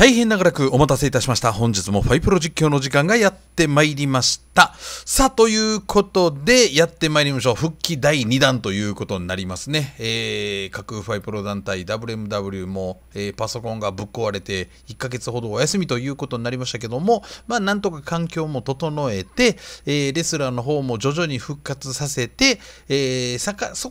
大変長らくお待たせいたしました。本日もファイプロ実況の時間がやってまいりました。さあ、ということで、やってまいりましょう。復帰第2弾ということになりますね。えー、架空ファイプロ団体 WMW も、えーパソコンがぶっ壊れて1ヶ月ほどお休みということになりましたけども、まあ、なんとか環境も整えて、えーレスラーの方も徐々に復活させて、えーそ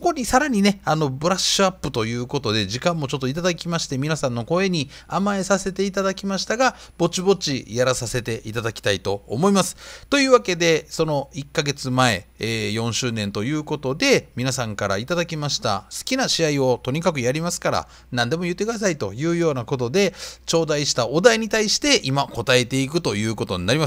こにさらにね、あの、ブラッシュアップということで、時間もちょっといただきまして、皆さんの声に甘えさせていただただきましたが、ぼちぼちやらさせていただきたいと思います。というわけで、その1ヶ月前、えー4周年ということで、皆さんからいただきました、好きな試合をとにかくやりますから、何でも言ってくださいというようなことで、頂戴したお題に対して今答えていくということになりま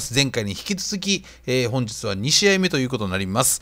す。前回に引き続き、えー本日は2試合目ということになります。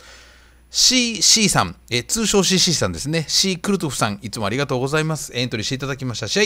CC さん、え通称 CC さんですね。C クルトフさん、いつもありがとうございます。エントリーしていただきました試合、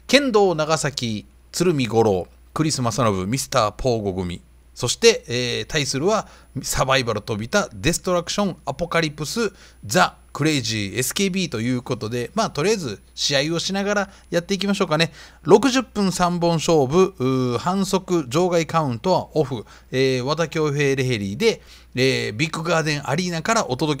剣道長崎、鶴見五郎、クリス・マサノブ、ミスター・ポーゴ組、そして、えー対するはサバイバル飛びたデストラクション・アポカリプス・ザ・クレイジー SKB ということで、まあ、とりあえず試合をしながらやっていきましょうかね。60分3本勝負、反則、場外カウントはオフ、えー和田恭平レヘリーで、えービッグガーデンアリーナからお届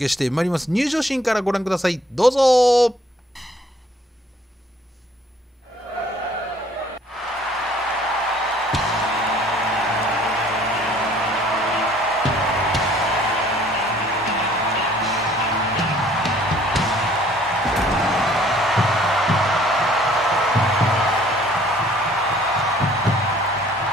けしてまいります。入場シーンからご覧ください。どうぞ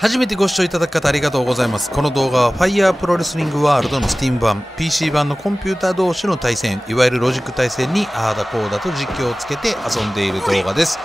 初めてご視聴いただく方ありがとうございます。この動画は Fire プロレスリングワールドの Steam 版、PC 版のコンピューター同士の対戦、いわゆるロジック対戦にあーだこうだと実況をつけて遊んでいる動画です。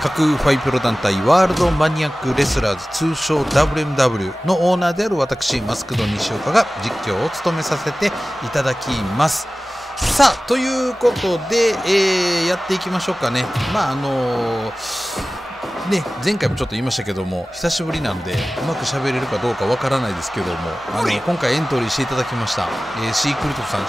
架空ファイプロ団体ワールドマニアックレスラーズ通称 WMW のオーナーである私、マスクド西岡が実況を務めさせていただきます。さあ、ということで、えーやっていきましょうかね。まあ、あのーね、前回もちょっと言いましたけども久しぶりなんでうまく喋れるかどうかわからないですけどもあの今回エントリーしていただきました、えー、シークルトフさん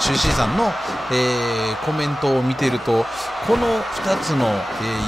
CC さんの、えーコメントを見てるとこの2つの、え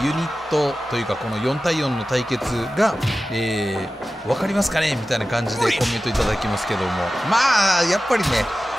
ーユニットというかこの4対4の対決が、えー、分かりますかね？みたいな感じでコメントいただきますけども。まあやっぱりね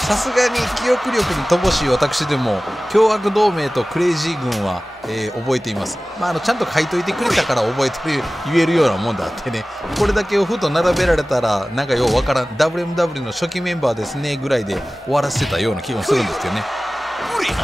さすがに記憶力に乏しい私でも凶悪同盟とクレイジー軍は、えー覚えています、まあ、あのちゃんと書いといてくれたから覚えてる言えるようなもんだってね。これだけをふと並べられたらなんかようわからん。WMW の初期メンバーですねぐらいで終わらせてたような気もするんですけどね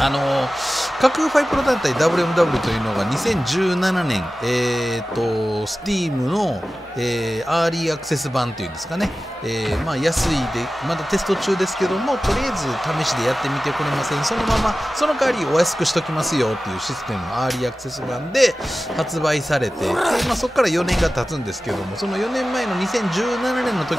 あのー、架空ファイプロ団体 WMW というのが2017年、えー、と Steam の、えーアーリーアクセス版というんですかね、えーまあ、安いでまだテスト中ですけどもとりあえず試しでやってみてくれません。そのままその代わりお安くしときますよっていうシステムアーリーアクセス版で発売されてで、まあ、そこから4年が経つんですけどもその4年前の2017年の時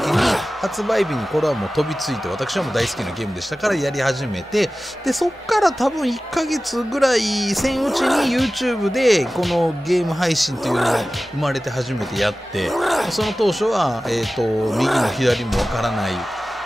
に発売日にこれはもう飛びついて私はもう大好きなゲームでしたからやり始めてでそっから多分1ヶ月ぐらいせんうちに YouTube でこのゲーム配信というのが生まれて初めてやってその当初は、えー、と右も左もわからない。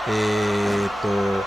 えー、と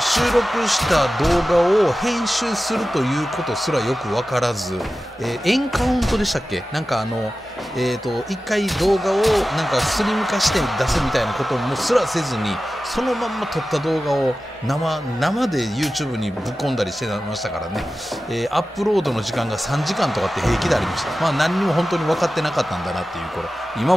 収録した動画を編集するということすらよくわからず、えーエンカウントでしたっけ？なんかあの、えー、と一回動画をなんかスリム化して出すみたいなこともすらせずにそのまんま撮った動画を生生で YouTube にぶっ込んだりしてましたからね、えーアップロードの時間が3時間とかって平気でありました。まあ何にも本当に分かってなかったんだなっていう頃。今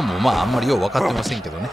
もまああんまりよう分かってませんけどね。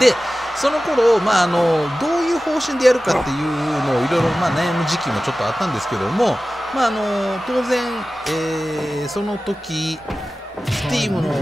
でその頃、まあ、あのどういう方針でやるかっていうのをいろいろ悩む時期もちょっとあったんですけども、まああの当然、えーその時スティームの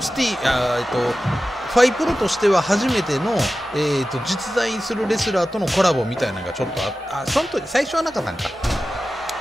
スティあーえっとファイプロとしては初めての、えー、と実在するレスラーとのコラボみたいなのがちょっとああその時最初はなかったんか。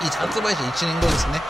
発売して1年後ですね。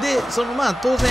でそのまあ当然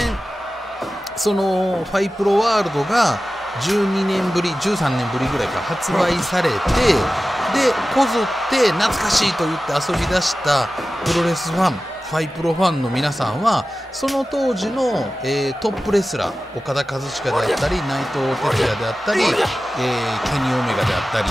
そのファイプロワールドが12年ぶり13年ぶりぐらいから発売されてでこぞって懐かしいと言って遊び出したプロレスファンファイプロファンの皆さんはその当時の、えートップレスラーオカダ・カズチカであったり内藤哲也であったり、えーケニー・オメガであったり、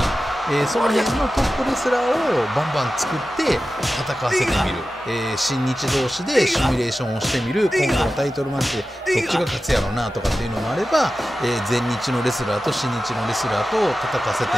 えーその辺のトップレスラーをバンバン作って戦わせてみる、えー新日同士でシミュレーションをしてみる。今後のタイトルマッチでどっちが勝つやろうなとかっていうのもあれば、えー全日のレスラーと新日のレスラーと戦わせて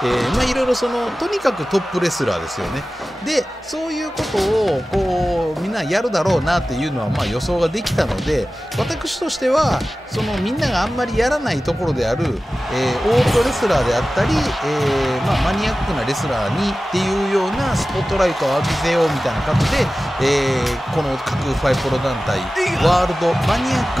みる、えーまあいろいろそのとにかくトップレスラーですよね。でそういうことをこうみんなやるだろうなっていうのはまあ予想ができたので私としてはそのみんながあんまりやらないところである、えーオールドレスラーであったり、えーまあ、マニアックなレスラーにっていうようなスポットライトを浴びせようみたいな感じで、えーこの各ファイプロ団体ワールドマニアッ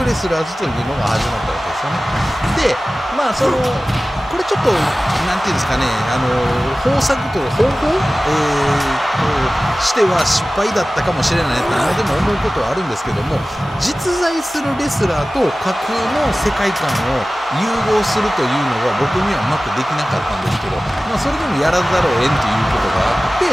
クレスラーズというのが始まったわけですよね。でまあそのこれちょっとなんていうんですかねあの方策と方法、えーこうしては失敗だったかもしれないなでも思うことはあるんですけども実在するレスラーと架空の世界観を融合するというのが僕にはうまくできなかったんですけど、まあ、それでもやらざるを得んということがあって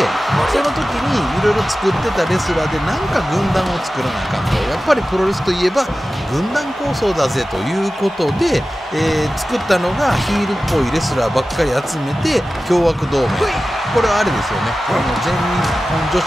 その時にいろいろ作ってたレスラーでなんか軍団を作らなあかんと。やっぱりプロレスといえば軍団構想だぜということで、えー作ったのがヒールっぽいレスラーばっかり集めて凶悪同盟。これはあれですよね。あの全日本女子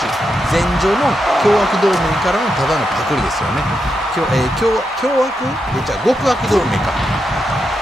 前女の凶悪同盟からのただのパクリですよね。凶,、えー凶凶悪？えじゃあ極悪同盟か。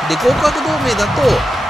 で極悪同盟だと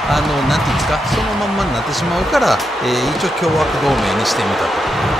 あのなんていうんですか？そのまんまになってしまうから、えー一応凶悪同盟にしてみたと、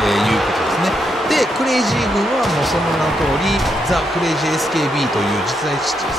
えーいうことですねでクレイジー軍はもうその名の通りザ・クレイジー SKB という実在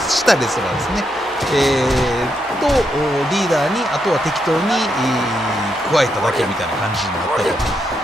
したレスラーですね、えーとリーダーにあとは適当に、加えただけみたいな感じになったと、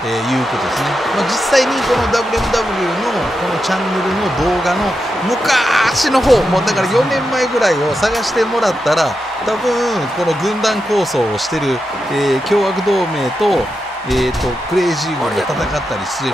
えーいうことですね、まあ、実際にこの WMW のこのチャンネルの動画の昔の方もうだから4年前ぐらいを探してもらったら多分この軍団構想をしてる、えー凶悪同盟とえー、とクレイジー軍で戦ったりする、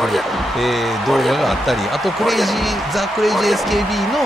えー動画があったりあとクレイジーザ・クレイジー SKB の、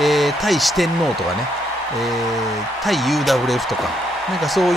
えー対四天王とかね、えー対 UWF とか。なんかそういう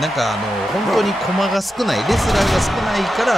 なんかあの本当に駒が少ないレスラーが少ないから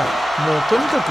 もうとにかく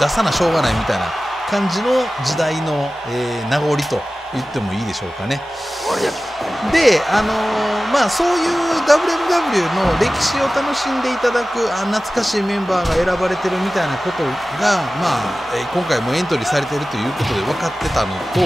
出さなしょうがないみたいな感じの時代の、えー名残と言ってもいいでしょうかね。で、あのーまあそういう WMW の歴史を楽しんでいただくあ懐かしいメンバーが選ばれてるみたいなことが、まあえー今回もエントリーされてるということで分かってたのと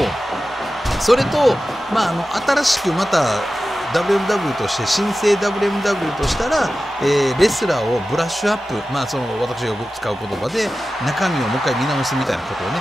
それと、まあ、あの新しくまた WMW として新生 WMW としたら、えーレスラーをブラッシュアップ、まあ、その私がよく使う言葉で中身をもう一回見直すみたいなことをね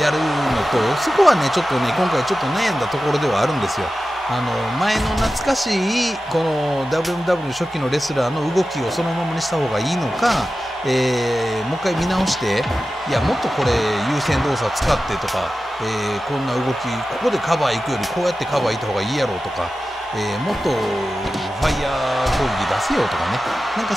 やるのとそこはねちょっとね今回ちょっと悩んだところではあるんですよ。あの前の懐かしいこの WMW 初期のレスラーの動きをそのままにした方がいいのか、えーもう一回見直していやもっとこれ優先動作使ってとか、えーこんな動きここでカバー行くよりこうやってカバー行った方がいいやろうとか、えーもっとファイヤー攻撃出せよとかね。なんか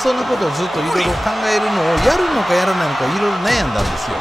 そんなことをずっといろいろ考えるのをやるのかやらないのかいろいろ悩んだんですよ。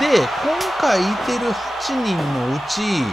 で今回いてる8人のうち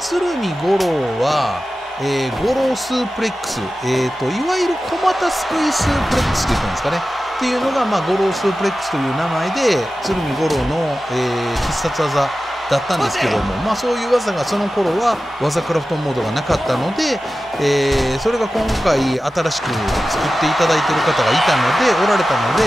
鶴見五郎は、えー、五郎スープレックス、えー、といわゆる小股すくいスープレックスって言ったんですかね。っていうのが、まあ、五郎スープレックスという名前で鶴見五郎の、えー必殺技だったんですけども、まあ、そういう技がその頃は技クラフトモードがなかったので、えーそれが今回新しく作っていただいている方がいたのでおられたので、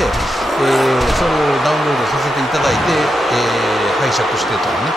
えーそれをダウンロードさせていただいて、えー拝借してとかね。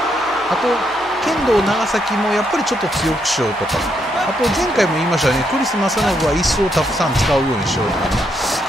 あと剣道長崎もやっぱりちょっと強くしようとか。あと前回も言いましたねクリス正信は椅子をたくさん使うようにしようとか。ね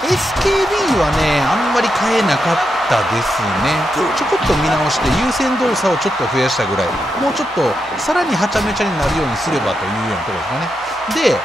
SKB はねあんまり変えなかったですね。ちょこっと見直して優先動作をちょっと増やしたぐらい。もうちょっとさらにはちゃめちゃになるようにすればというようなところですかね。で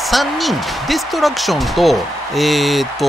3人デストラクションとえー、と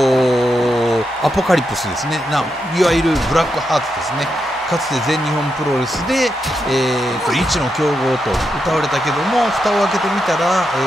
アポカリプスですね。ないわゆるブラックハーツですね。かつて全日本プロレスで、えーと、一の強豪と歌われたけども蓋を開けてみたら、え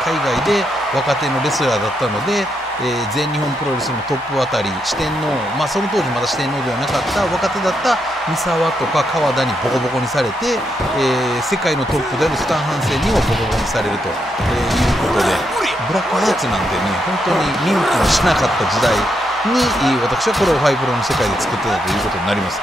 ー、海外で若手のレスラーだったので、えー、全日本プロレスのトップあたり四天王、まあ、その当時まだ四天王ではなかった若手だった三沢とか川田にボコボコにされて、えー、世界のトップであるスタン・ハンセンにもボコボコにされると、えいうことでブラックハーツなんてね本当に見向きもしなかった時代。に私はこれをファイブロの世界で作ってたということになります。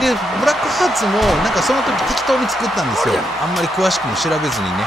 でブラックハーツもなんかその時適当に作ったんですよ。あんまり詳しくも調べずにね。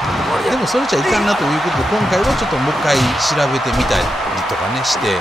でもそれじゃいかんなということで今回はちょっともう一回調べてみたりとかねして。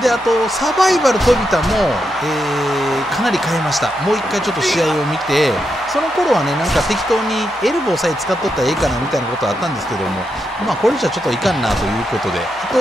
であとサバイバル飛びたも、えー、かなり変えました。もう一回ちょっと試合を見てその頃はねなんか適当にエルボーさえ使っとったらええかなみたいなことはあったんですけどもまあこれじゃちょっといかんなということで。あと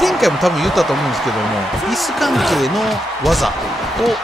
前回も多分言ったと思うんですけども椅子関係の技を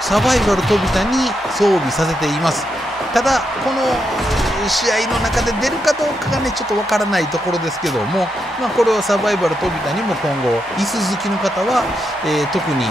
サバイバル飛びたに装備させています。ただこの試合の中で出るかどうかがねちょっとわからないところですけども、まあ、これはサバイバル飛田にも今後椅子好きの方は、えー、特に、え、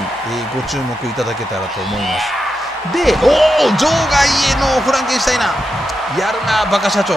ご注目いただけたらと思います。でおお場外へのフランケンシュタイナー。やるなバカ社長。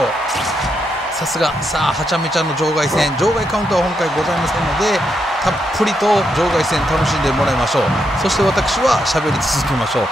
さすが。さあはちゃめちゃの場外戦。場外カウントは今回ございませんのでたっぷりと場外戦楽しんでもらいましょう。そして私は喋り続けましょう。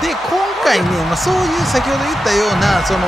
で今回ね、まあ、そういう先ほど言ったようなその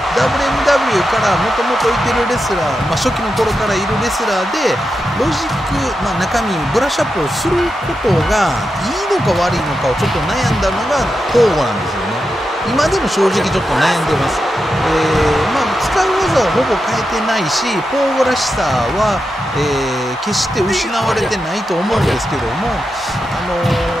WMW からもともといてるレスラー、まあ、初期の頃からいるレスラーでロジック、まあ、中身ブラッシュアップをすることがいいのか悪いのかをちょっと悩んだのが交互なんですよね。今でも正直ちょっと悩んでます、えー、まあ、使う技をほぼ変えてないしポーゴらしさは、えー、決して失われてないと思うんですけどもあのー、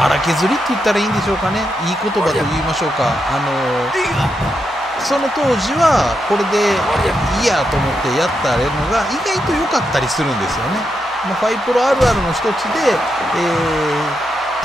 荒削りって言ったらいいんでしょうかね。いい言葉と言いましょうか。あのその当時はこれでいいやと思ってやったのが意外と良かったりするんですよね。まあ、ファイプロあるあるの一つで、え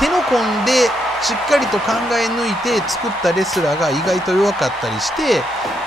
ー、手の込んでしっかりと考え抜いて作ったレスラーが意外と弱かったりして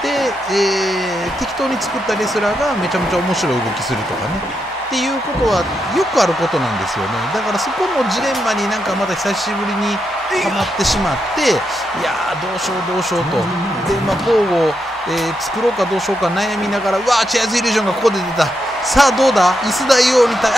で、えー、適当に作ったレスラーがめちゃめちゃ面白い動きするとかね。っていうことはよくあることなんですよね。だからそこのジレンマになんかまた久しぶりにはまってしまっていやーどうしようどうしようと。でまあ交互、えー、作ろうかどうしようか悩みながらうわーチェアーズイリュージョンがここで出た。さあどうだ？椅子大王に対あ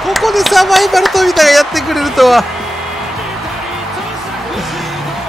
ここでサバイバル飛びがやってくれるとは。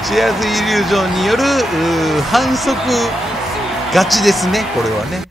チェアーズイリュージョンによる反則勝ちですねこれはね、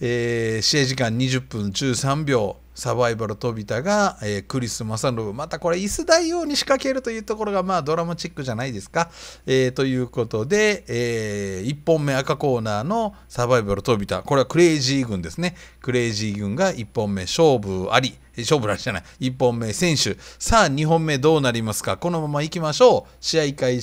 えー、試合時間20分13秒サバイバル飛田が、えー、クリス・マサノブ。またこれ椅子大王に仕掛けるというところがまあドラマチックじゃないですか、えー、ということで、えー、1本目赤コーナーのサバイバル飛田これはクレイジー軍ですね。クレイジー軍が1本目勝負あり。勝負らしじゃない。1本目選手。さあ2本目どうなりますか？このままいきましょう。試合開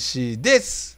始です。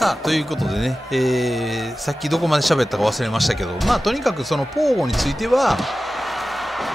さあということでね、えー、さっきどこまで喋ったか忘れましたけどまあとにかくそのポーゴについては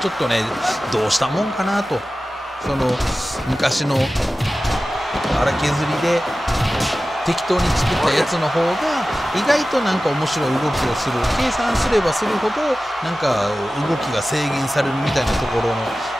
ちょっとねどうしたもんかなと。その昔の荒削りで適当に作ったやつの方が意外となんか面白い動きをする。計算すればするほどなんか動きが制限されるみたいなところの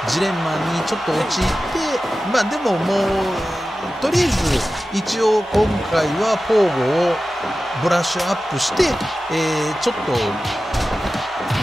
ジレンマにちょっと陥ってまあでももうとりあえず一応今回はポーゴをブラッシュアップして、えー、ちょっと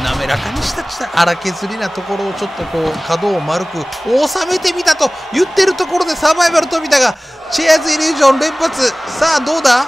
滑らかにした荒削りなところをちょっとこう角を丸く収めてみたと言ってるところでサバイバル飛びたがチェアーズイリュージョン連発。さあどうだ？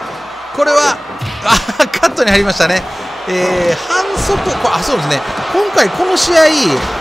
これはあカットに入りましたね。えー、反則。あそうですね。今回この試合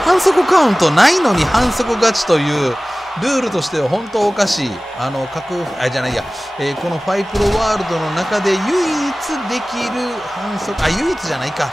反則カウントないのに反則勝ちというルールとしては本当おかしい。あの、各、あ、じゃないや、えー、このファイプロワールドの中で唯一できる反則、あ、唯一じゃないか。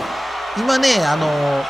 今ね、あのー、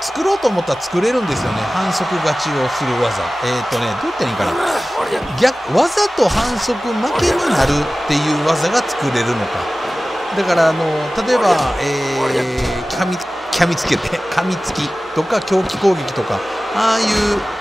作ろうと思ったら作れるんですよね。反則勝ちをする技。えっ、ー、とね、どう言ったらいいかな。逆、わざと反則負けになるっていう技が作れるのか。だから、あの例えば、えー、噛み、つけて、噛みつきとか狂気攻撃とか、ああいう、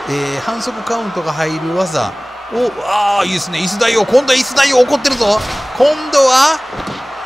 えー、反則カウントが入る技をああいいですね。椅子大王。今度は椅子大王怒ってるぞ。今度は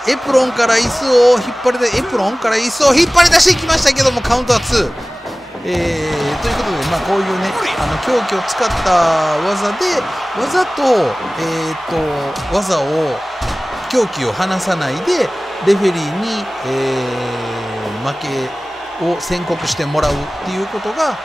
エプロンから椅子を引っ張り出エプロンから椅子を引っ張り出していきましたけどもカウントは2、えー、ということで、まあ、こういうねあの狂気を使った技でわざと,、えーと、技を狂気を離さないでレフェリーに、えー、負けを宣告してもらうっていうことが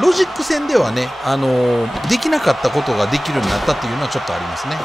ロジック戦ではね、あのー、できなかったことができるようになったっていうのはちょっとありますね。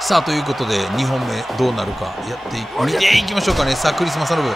さあということで2本目どうなるかやって見ていきましょうかね。さあクリスマスの部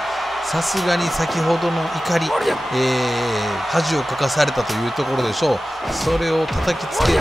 さすがに先ほどの怒り、えー、恥をかかされたというところでしょう。それを叩きつける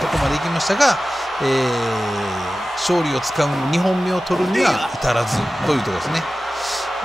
とこまでいきましたが、えー、勝利をつかむ2本目を取るには至らずというところですね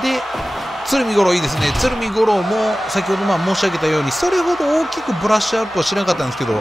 で鶴見五郎いいですね。鶴見五郎も先ほどまあ申し上げたようにそれほど大きくブラッシュアップはしなかったんですけど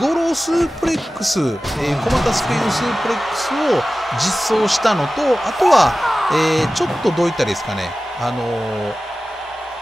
五郎スープレックス、えー、小股スペインスープレックスを実装したのとあとは、えー、ちょっとどういったらいいですかね。あのー、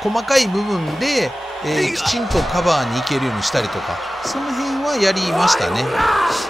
細かい部分で、えー、きちんとカバーに行けるようにしたりとかその辺はやりましたね。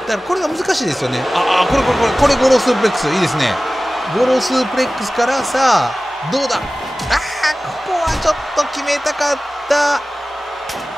だからこれが難しいですよね。ああこれこれこれこれ五郎スープレックスいいですね。五郎スープレックスからさあどうだ？あここはちょっと決めたかった。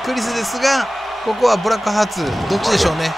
クリスですがここはブラックハーツ。どっちでしょうね？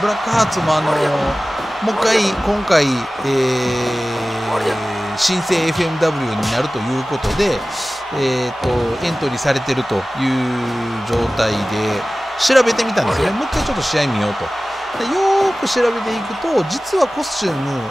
ブラックハーツもあのもう一回今回、えー、新生 FMW になるということで、えーと、エントリーされてるという状態で調べてみたんですよね。もう一回ちょっと試合見ようと。よーく調べていくと実はコスチューム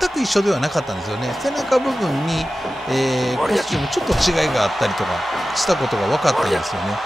全く一緒ではなかったんですよね。背中部分に、えー、コスチュームちょっと違いがあったりとかしたことが分かったんですよね。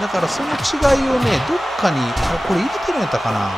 だからその違いをねどっかにあこれ入れてるんやったかな？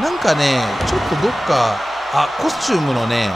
なんかねちょっとどっかあコスチュームのね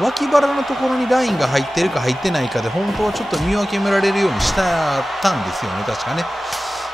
脇腹のところにラインが入ってるか入ってないかで本当はちょっと見分けられるようにしたたんですよね。確かね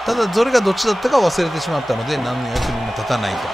ただそれがどっちだったか忘れてしまったので何の役にも立たないという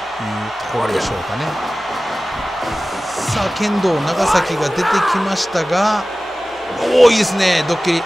ところでしょうかね。さあ剣道長崎が出てきましたがおおいいですね。ドッキリ。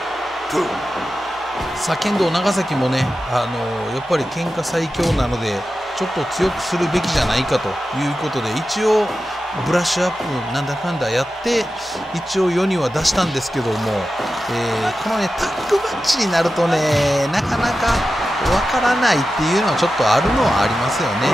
さあ剣道長崎もねあの、やっぱり喧嘩最強なのでちょっと強くするべきじゃないかということで一応ブラッシュアップなんだかんだやって一応世には出したんですけども、えー、このねタッグマッチになるとねなかなかからないっていうのはちょっとあるのはありますよね。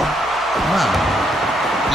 まあ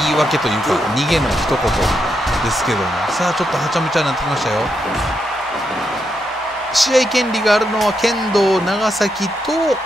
言い訳というか逃げの一言ですけども。さあちょっとはちゃめちゃになってきましたよ。試合権利があるのは剣道長崎と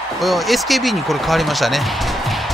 SKB にこれ変わりましたね。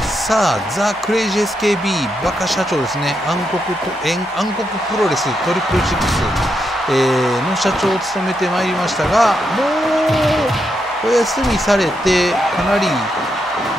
さあ、ザ・クレイジー SKB バカ社長ですね、暗黒と暗黒プロレストリプルシックス、えー、の社長を務めてまいりましたが、もうお休みされてかなり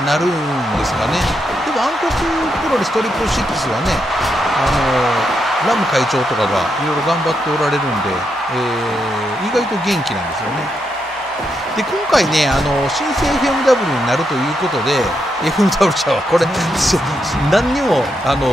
なるんですかね。でも暗黒プロレストリプルシックスはね、あのー、ラム会長とかがいろいろ頑張っておられるんで、えー、意外と元気なんですよね。で今回ねあの新生 FMW になるということで FMW 社はこれ 何にもあの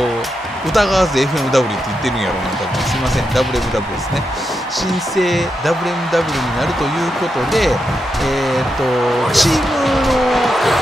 疑わず FMW って言ってるんやろうなと思すいません。WMW ですね。新生 WMW になるということでえっ、ー、とチームの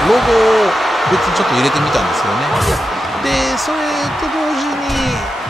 ロゴを別にちょっと入れてみたんですよね。でそれと同時に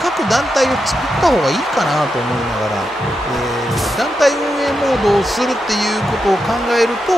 各団体を作った方がいいかなと思いながら、えー、団体運営モードをするっていうことを考えると,、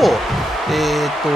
えーと、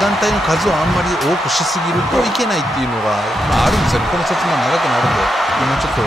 団体の数をあんまり多くしすぎるといけないっていうのが、まあ、あるんですよね。この説明長くなるんで今ちょっと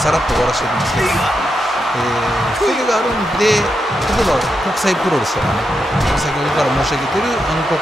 さらっと終わらせておきますけど。えー、それがあるんで例えば国際プロレスとかね。先ほどから申し上げてる暗黒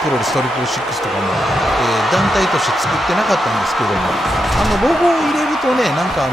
プロレストリプルシックスとかも、えー、団体として作ってなかったんですけども。あのロゴを入れるとねなんかあの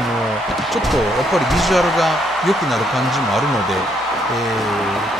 ちょっとやっぱりビジュアルが良くなる感じもあるので、え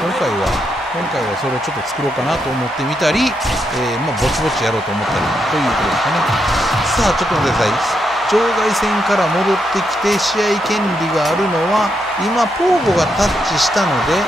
ー、今回は今回はそれをちょっと作ろうかなと思ってみたり、えー、まあ、ぼちぼちやろうと思ったりということですかね。さあちょっと待ってください場外戦から戻ってきて試合権利があるのは今ポーゴがタッチしたので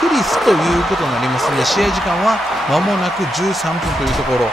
クリスということになりますので試合時間は間もなく13分というところ。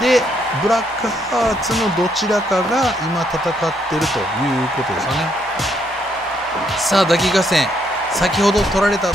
でブラックハーツのどちらかが今戦ってるということですよね。さあ打撃合戦。先ほど取られた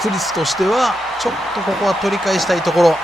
クリスとしてはちょっとここは取り返したいところ。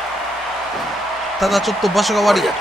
ただちょっと場所が悪い。あ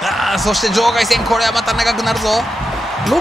さあそして場外戦これはまた長くなるぞ。60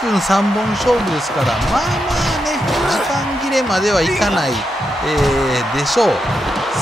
分3本勝負ですからまあまあね時間切れまではいかない、えー、でしょう。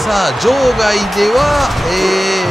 さあ場外では、え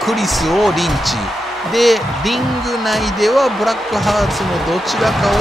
ー、クリスをリンチ。でリング内ではブラックハーツのどちらかを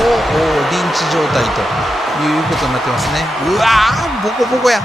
リンチ状態ということになってますね。うわーボコボコや。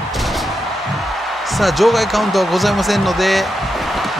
さあ場外カウントはございませんので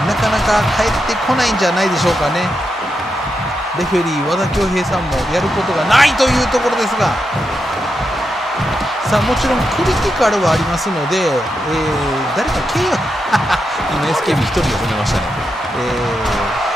なかなか帰ってこないんじゃないでしょうかね。レフェリー和田恭平さんもやることがないというところですが。さあもちろんクリティカルはありますので、えー、誰か KO 今 SKB1 人が止めましたね、えー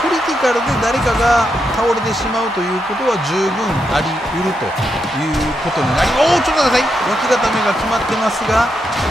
クリティカルで誰かが倒れてしまうということは十分ありうるということになりおおちょっと待ってください。脇固めが決まってますが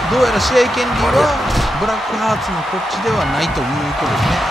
どうやら試合権利はブラックハーツのこっちではないということですね。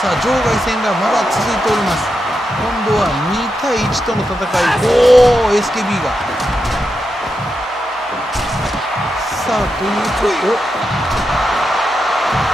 さあ場外戦がまだ続いております。今度は2対1との戦い。おお SKB が。さあというとお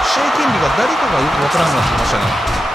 試合権利が誰かがよくわからなくなってきましたね。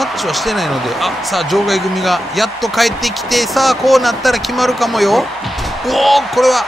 タッチはしてないのであさあ場外組がやっと帰ってきてさあこうなったら決まるかもよ。おおこれは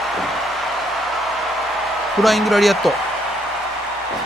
フライングラリアット。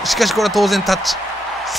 しかしこれは当然タッチ。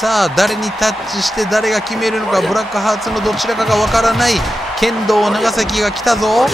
さあ誰にタッチして誰が決めるのかブラックハーツのどちらかがわからない。剣道長崎が来たぞ。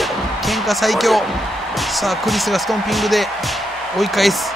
喧嘩最強。さあクリスがストンピングで追い返す。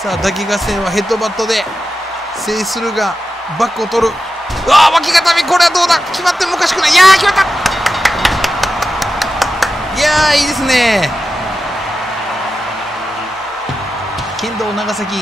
さあ打撃合戦はヘッドバットで制するがバックを取る。うわ脇固めこれはどうだ？決まってもおかしくない。いや決まった！いやいいですね。剣道長崎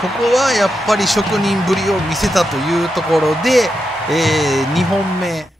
ここはやっぱり職人ぶりを見せたというところで、えー、2本目。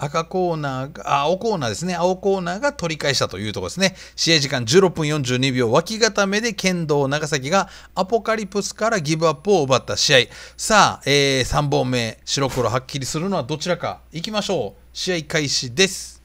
赤コーナーが、青コーナーですね。青コーナーが取り返したというところですね。試合時間16分42秒、脇固めで剣道長崎がアポカリプスからギブアップを奪った試合。さあ、えー、3本目、白黒はっきりするのはどちらか。いきましょう。試合開始です。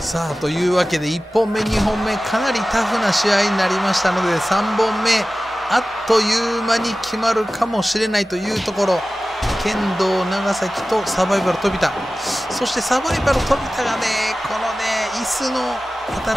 さあというわけで1本目2本目かなりタフな試合になりましたので3本目あっという間に決まるかもしれないというところ。剣道長崎とサバイバル飛田。そしてサバイバル飛田がねこのね椅子の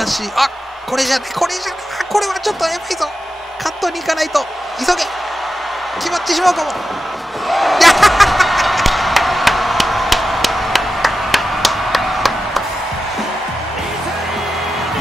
新しいあこれじゃねこれじゃねこれはちょっとやばいぞ。カットに行かないと。急げ。決まってしまうかも。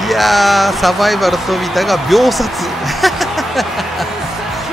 いやサバイバル飛田が秒殺。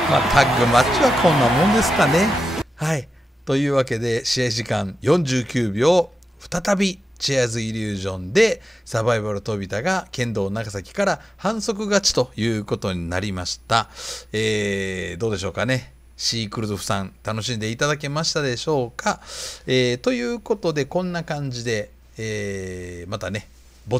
まあ、タッグマッチはこんなもんですかね。はい。というわけで、試合時間49秒、再びチェアーズイリュージョンでサバイバル飛田が剣道長崎から反則勝ちということになりました。えー、どうでしょうかね。シークルドフさん楽しんでいただけましたでしょうか。えー、ということでこんな感じで、えー、またねぼ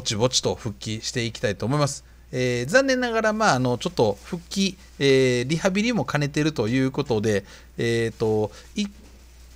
ちぼちと復帰していきたいと思います。えー、残念ながら、まあ、あのちょっと復帰、えー、リハビリも兼ねてるということで、えーと、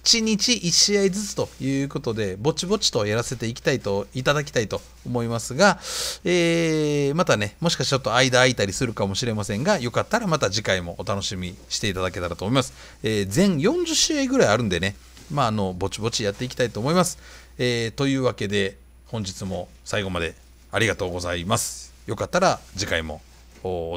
1日1試合ずつということで、ぼちぼちとやらせていきたいと、いただきたいと思いますが、えー、またね、もしかしたらちょっと間空いたりするかもしれませんが、よかったらまた次回もお楽しみしていただけたらと思います。えー、全40試合ぐらいあるんでね、まあ、あの、ぼちぼちやっていきたいと思います。えー、というわけで、本日も最後までありがとうございます。よかったら次回もお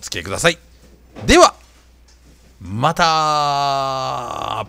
付き合いください。では、また